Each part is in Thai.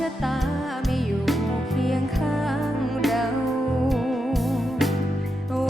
ชะตาไม่อยู่เคียงข้างเรา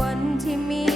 วันที่มี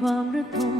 ความระทม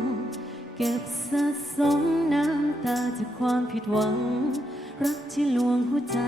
เก็บสะสมน้ำตาจากความผิดหวัง รักที่ลวงหัวใจ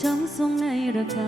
ช้ำทรงในระก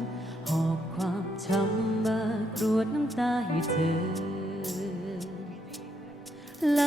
ำหอบความช้ำมากรวดน้ำตาให้เธอ ไหล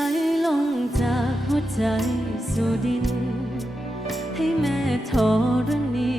ลงจากหัวใจสู่ดิน ให้แม่ทอรณี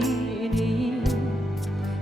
ดี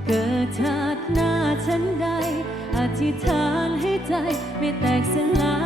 เกิดชาติหน้าฉันได้ ที่ทานให้ใจไม่แตกสลาย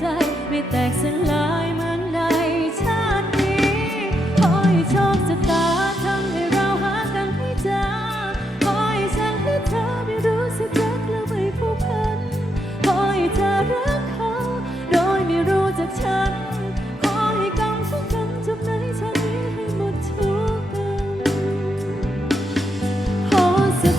ใจไม่แตกสลาย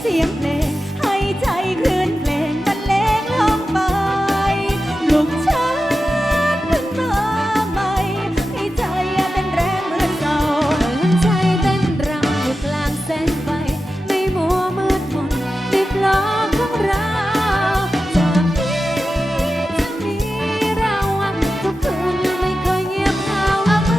เสียงเพลงให้ใจคือ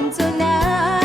온전한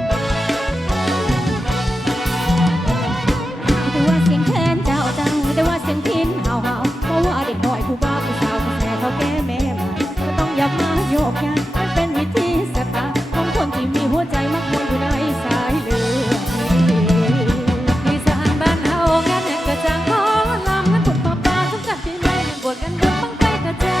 กันกับบังไฟกระจา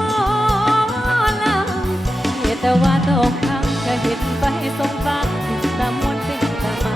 มอลเหตุแต่ว่าตกทางก็เห็นไปสงฟ้าตามวนเป็นตามา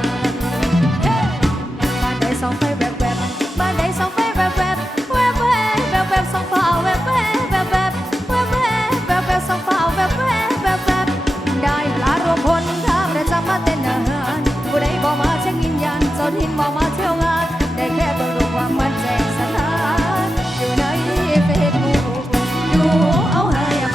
บ้านใดสองไฟแวบแวานใดสองไฟแวบแแวบแแวบแสองฟ้าวแวบแแวบแแวบแสองฟ้าวแวบแวบแได้ลารวมพลท่าประจำาเต้นอหารผู้ดบอกเช็นยันจนหินบอมา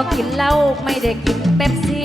ก็กินเหล้าไม่ได้กินเป๊ปซี่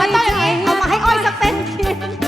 มันต้องอย่างนี้เอามาให้อ้อยสักเต้นกิน